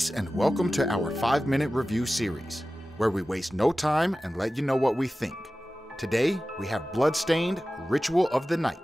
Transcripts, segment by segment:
Peace and welcome to our 5 minute review series, where we waste no time and let you know what we think. Today, we have Bloodstained Ritual of the Night.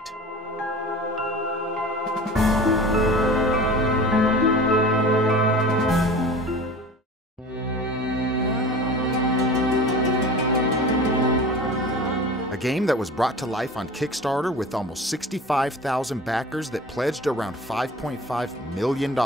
A game that was brought to life on Kickstarter with almost 65,000 backers that pledged around $5.5 million.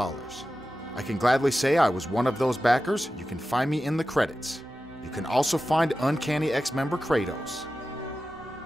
I can gladly say I was one of those backers. You can find me in the credits. You can also find Uncanny X member Kratos.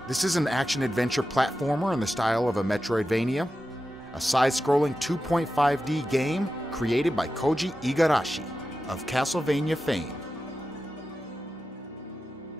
This is an action adventure platformer in the style of a Metroidvania, a side scrolling 2.5D game created by Koji Igarashi of Castlevania fame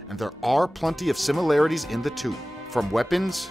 and there are plenty of similarities in the two, from weapons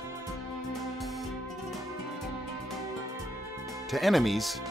to enemies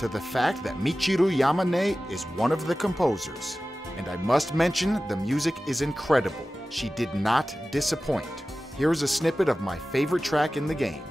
to the fact that Michiru Yamane is one of the composers. And I must mention, the music is incredible. She did not disappoint. Here's a snippet of my favorite track in the game.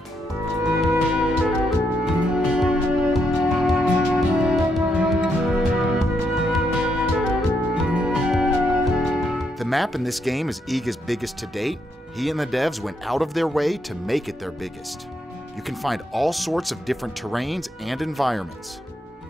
The map in this game is Iga's biggest to date. He and the devs went out of their way to make it their biggest. You can find all sorts of different terrains and environments.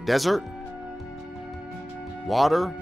Desert, water,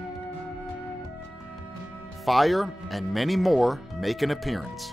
fire, and many more make an appearance.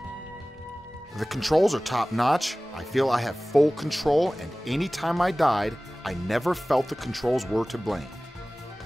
The controls are top notch. I feel I have full control, and anytime I died, I never felt the controls were to blame.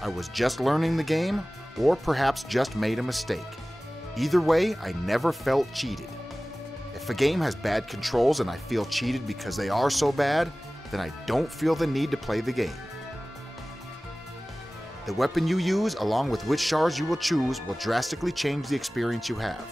I was just learning the game, or perhaps just made a mistake. Either way, I never felt cheated. If a game has bad controls and I feel cheated because they are so bad, then I don't feel the need to play the game. The weapon you use, along with which shards you will choose, will drastically change the experience you have.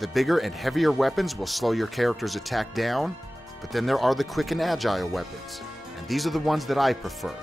The bigger and heavier weapons will slow your character's attack down, but then there are the quick and agile weapons, and these are the ones that I prefer.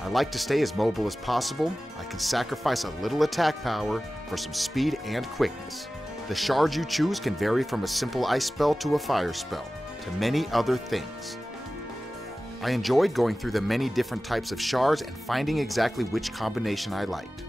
I like to stay as mobile as possible. I can sacrifice a little attack power for some speed and quickness. The shards you choose can vary from a simple ice spell to a fire spell, to many other things. I enjoyed going through the many different types of shards and finding exactly which combination I liked.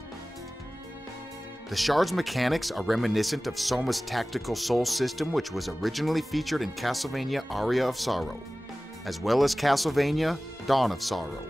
The shards mechanics are reminiscent of Soma's tactical soul system which was originally featured in Castlevania Aria of Sorrow, as well as Castlevania Dawn of Sorrow.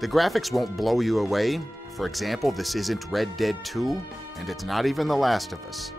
The graphics won't blow you away. For example, this isn't Red Dead 2, and it's not even The Last of Us.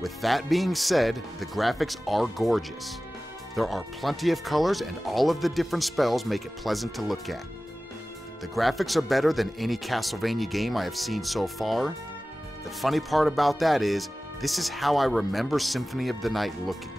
With that being said, the graphics are gorgeous. There are plenty of colors, and all of the different spells make it pleasant to look at. The graphics are better than any Castlevania game I have seen so far. The funny part about that is, this is how I remember Symphony of the Night looking.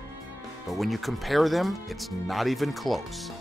But when you compare them, it's not even close.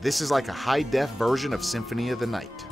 This is like a high def version of Symphony of the Night.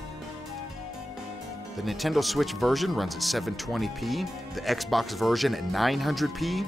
The Nintendo Switch version runs at 720p, the Xbox version at 900p,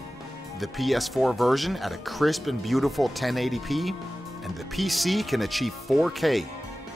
the PS4 version at a crisp and beautiful 1080p, and the PC can achieve 4K,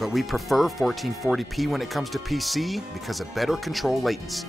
but we prefer 1440p when it comes to PC because of better control latency.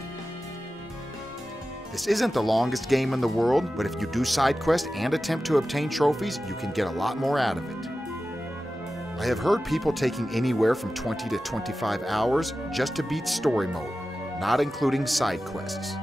This isn't the longest game in the world, but if you do side quests and attempt to obtain trophies, you can get a lot more out of it. I have heard people taking anywhere from 20 to 25 hours just to beat story mode, not including side quests.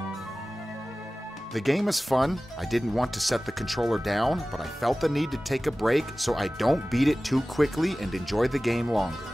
The game is fun. I didn't want to set the controller down, but I felt the need to take a break so I don't beat it too quickly and enjoy the game longer.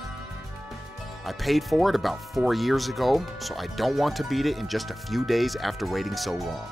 I paid for it about four years ago, so I don't want to beat it in just a few days after waiting so long.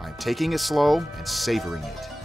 I'm taking it slow and savoring it.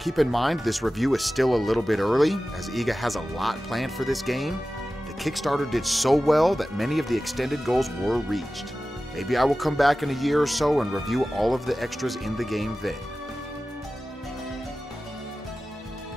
Keep in mind, this review is still a little bit early, as Iga has a lot planned for this game. The Kickstarter did so well that many of the extended goals were reached. Maybe I will come back in a year or so and review all of the extras in the game then.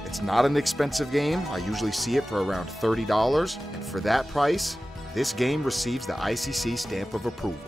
It's not an expensive game, I usually see it for around $30, and for that price, this game receives the ICC stamp of approval.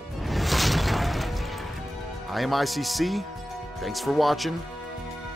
I am ICC, thanks for watching,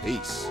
peace.